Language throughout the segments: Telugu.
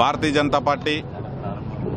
భారతీయ జనతా పార్టీ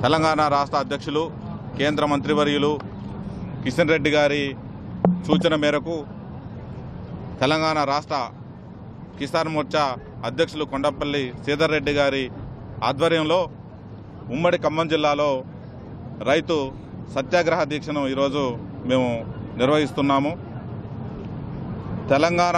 తెలంగాణ రాష్ట్ర అధ్యక్షులు కేంద్ర మంత్రివర్యులు కిషన్ రెడ్డి గారి సూచన మేరకు తెలంగాణ రాష్ట్ర కిసాన్ మోర్చా అధ్యక్షులు కొండపల్లి శ్రీధర్ రెడ్డి గారి ఆధ్వర్యంలో ఉమ్మడి ఖమ్మం జిల్లాలో రైతు సత్యాగ్రహ దీక్షను ఈరోజు మేము నిర్వహిస్తున్నాము. తెలంగాణ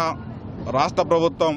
రాష్ట్ర ప్రభుత్వం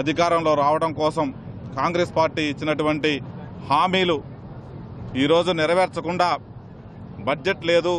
అధికారంలో రావడం కోసం కాంగ్రెస్ పార్టీ ఇచ్చినటువంటి హామీలు ఈరోజు నెరవేర్చకుండా బడ్జెట్ లేదు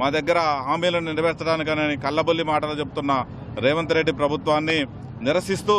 మా దగ్గర హామీలను నెరవేర్చడానికని కళ్ళబొల్లి మాటలు చెబుతున్న రేవంత్ రెడ్డి ప్రభుత్వాన్ని నిరసిస్తూ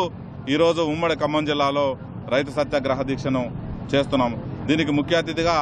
ఈరోజు ఉమ్మడి ఖమ్మం జిల్లాలో రైతు సత్యాగ్రహ దీక్షను చేస్తున్నాము. దీనికి ముఖ్య అతిథిగా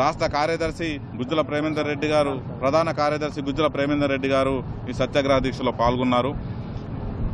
రాష్ట్ర కార్యదర్శి గుజ్జుల ప్రేమేందర్ రెడ్డి గారు ప్రధాన కార్యదర్శి గుజ్జుల ప్రేమేందర్ రెడ్డి గారు ఈ సత్యాగ్రహ దీక్షలో పాల్గొన్నారు.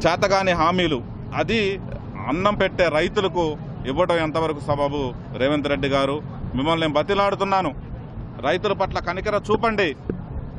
చేతగాని హామీలు అది అన్నం పెట్టే రైతులకు ఇవ్వడం ఎంతవరకు సబబు? రేవంత్ రెడ్డి గారు మిమ్మల్ని నేను బతిలాడుతున్నాను. రైతుల పట్ల కనికర చూపండి.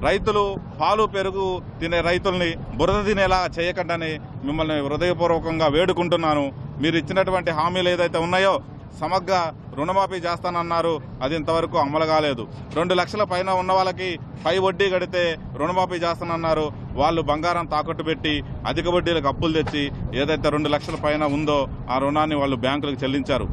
రైతులు పాలు పెరుగు తినే రైతుల్ని బురద తినేలా చేయకండి మిమ్మల్ని హృదయపూర్వకంగా వేడుకుంటున్నాను. మీరు ఇచ్చినటువంటి హామీలు ఏదైతే ఉన్నాయో సమగ్ర రుణమాఫీ చేస్తానన్నారు. అది ఇంతవరకు అమలు కాలేదు. రెండు లక్షల పైన ఉన్న వాళ్ళకి పై వడ్డీ కడితే రుణమాఫీ చేస్తానన్నారు. వాళ్ళు బంగారం తాకట్టు పెట్టి అధిక వడ్డీలకు అప్పులు తెచ్చి ఏదైతే రెండు లక్షల పైన ఉందో ఆ రుణాన్ని వాళ్ళు బ్యాంకులకు చెల్లించారు.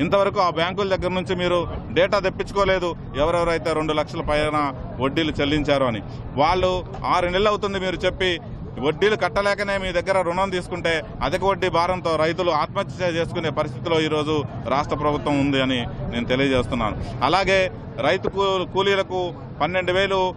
ఇంతవరకు ఆ బ్యాంకుల దగ్గర నుంచి మీరు డేటా తెప్పించుకోలేదు. ఎవరెవరైతే రెండు లక్షల పైన వడ్డీలు చెల్లించారు అని. వాళ్ళు ఆరు నెలలు అవుతుంది మీరు చెప్పి వడ్డీలు కట్టలేకనే మీ దగ్గర రుణం తీసుకుంటే అధిక వడ్డీ భారంతో రైతులు ఆత్మహత్య చేసుకునే పరిస్థితిలో ఈరోజు రాష్ట్ర ప్రభుత్వం ఉంది అని నేను తెలియజేస్తున్నాను. అలాగే రైతు కూ- కూలీలకు పన్నెండు వేలు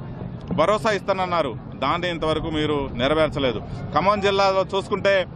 భరోసా ఇస్తానన్నారు. దాన్ని ఇంతవరకు మీరు నెరవేర్చలేదు. ఖమ్మం జిల్లాలో చూసుకుంటే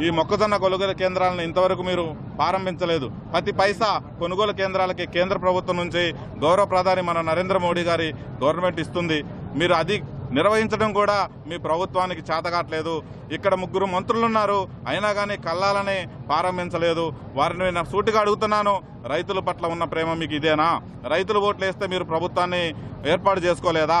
ఈ మొక్కజొన్న కొనుగోలు కేంద్రాలను ఇంతవరకు మీరు ప్రారంభించలేదు. ప్రతి పైసా కొనుగోలు కేంద్రాలకి కేంద్ర ప్రభుత్వం నుంచి గౌరవ ప్రధాని మన నరేంద్ర మోడీ గారి గవర్నమెంట్ ఇస్తుంది. మీరు అది నిర్వహించడం కూడా మీ ప్రభుత్వానికి చేతగాట్లేదు. ఇక్కడ ముగ్గురు మంత్రులు ఉన్నారు అయినా కానీ కల్లాలని ప్రారంభించలేదు. వారిని నేను సూటిగా అడుగుతున్నాను. రైతుల పట్ల ఉన్న ప్రేమ మీకు ఇదేనా? రైతులు ఓట్లు వేస్తే మీరు ప్రభుత్వాన్ని ఏర్పాటు చేసుకోలేదా?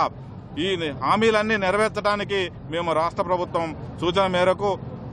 ఈ హామీలన్నీ నెరవేర్చడానికి మేము రాష్ట్ర ప్రభుత్వం సూచన మేరకు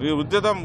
ఈ ఉద్యమం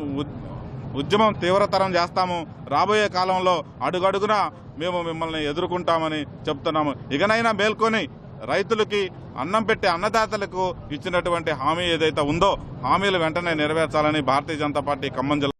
ఉద్యమం తీవ్రతరం చేస్తాము. రాబోయే కాలంలో అడుగడుగున మేము మిమ్మల్ని ఎదుర్కొంటామని చెప్తున్నాము. ఇకనైనా మేల్కొని రైతులకి అన్నం పెట్టే అన్నదాతలకు ఇచ్చినటువంటి హామీ ఏదైతే ఉందో హామీలు వెంటనే నెరవేర్చాలని భారతీయ జనతా పార్టీ ఖమ్మం జిల్లా